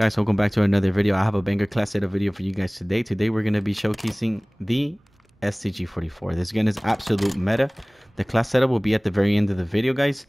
Guys, welcome back to another video. I have a banger class setup video for you guys today. Today we're going to be showcasing the STG44. This gun is absolute meta. The class setup will be at the very end of the video, guys.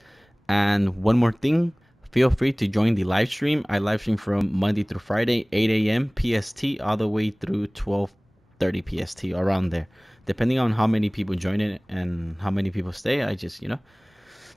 And one more thing, feel free to join the live stream. I live stream from Monday through Friday, 8 a.m. PST, all the way through 12:30 PST, around there. Depending on how many people join it and how many people stay, I just, you know,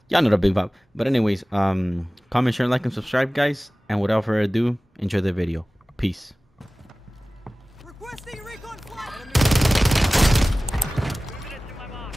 y'all know the big vibe. But anyways, um, comment, share, like, and subscribe, guys. And without further ado, enjoy the video. Peace. Requesting recon flight. Moving into my mark.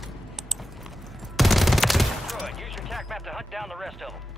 Destroy it. Use your tac map to hunt down the rest of them.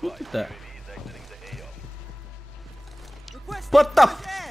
Who, who, who did that? Put the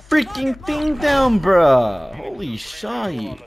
freaking thing down, bruh. Holy shite.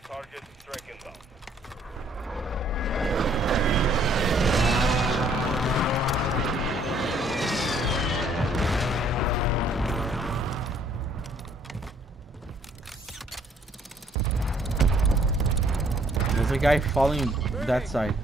There's a guy falling that side.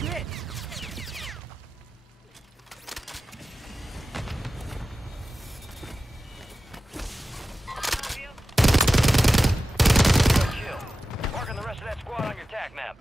Shit. Chill. Marking the rest of that squad on your tac map.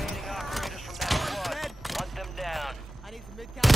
Remaining operators from that squad. Hunt them down. I need some mid-count.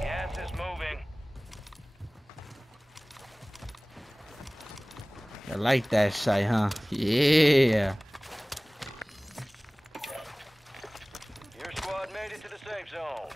Gas is moving. I like that shit, huh? Yeah. Your squad made it to the safe zone.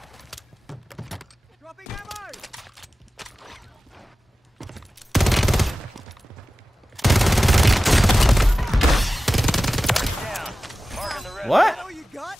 Dropping ammo. Target down. Marking the rest. What? All you got?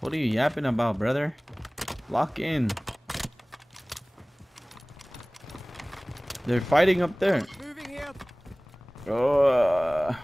What are you yapping about, brother? Lock in. They're fighting up there. Moving here. Oh, uh,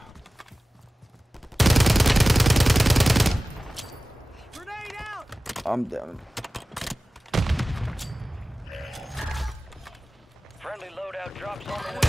Grenade out. I'm down. Friendly loadout drops on the way.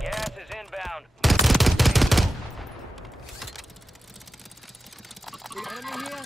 Gas is inbound. Big enemy here.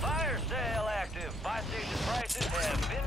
Fire sale active. Buy station prices have been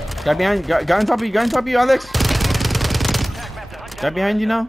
reduced. Guy behind, guy, guy on top of you, guy on top of you, Alex. Guy behind you now.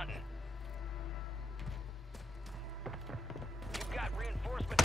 hunting. You've got reinforcements.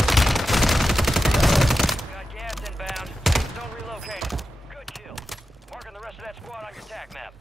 Got gas inbound. Zone relocated. Good kill. Marking the rest of that squad on your tac map.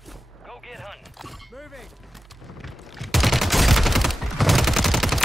Go get hunting. Moving.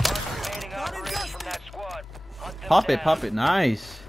Mark the remaining Got it, operators from Justin. that squad. Hunt them Pop it, pop it. Nice.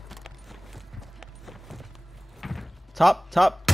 Top, top.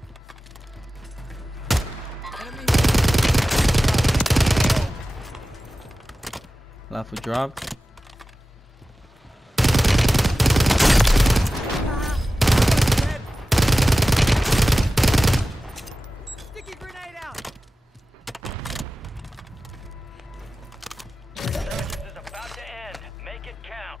Make it count.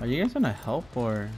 Are you guys gonna help or?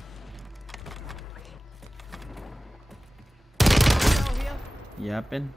Yapping?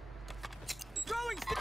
Throwing stick.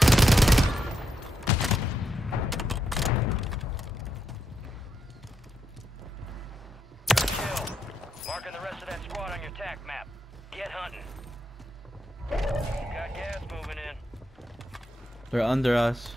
Good kill. Marking the rest of that squad on your tac map. Get hunting. Got gas moving in. They're under us.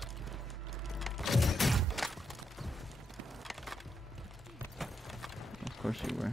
Of course you were.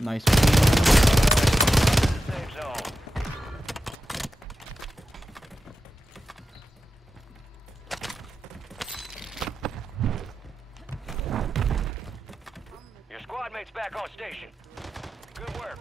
Nice. Safe zone. Your squad mates back on station. Good work.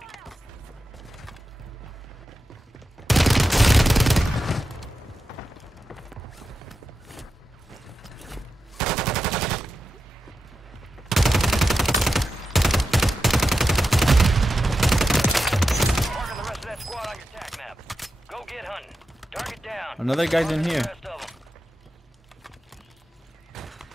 Marking the rest of that squad on your tac map. Go get hunting. Target down. Another guy's in Marking the here. rest of 'em.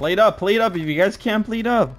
Plate up, plate up. If you guys can't plate up.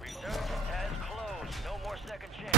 Resurgence has closed. No more second chance.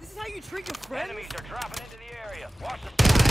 This is how you treat your friends? Enemies are dropping into the area. Watch the sky.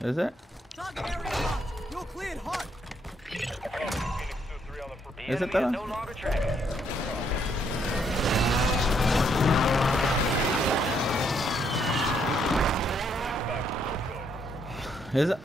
Is it? Target area locked. You're cleared hot. The Is it enemy that? is no longer tracking you. Is it?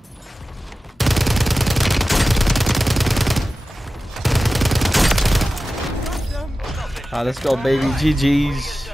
Ah, let's go, baby. GG's.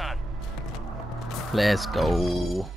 Let's go.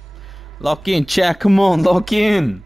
Lock in, chat. Come on, lock in.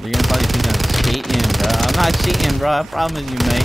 You're gonna probably think I'm cheating, bro. I'm not cheating, bro. I promise you, man.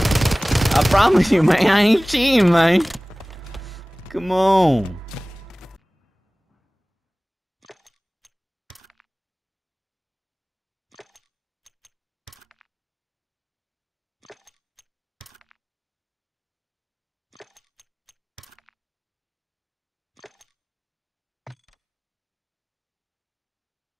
I promise you, man. I ain't cheating, man. Come on.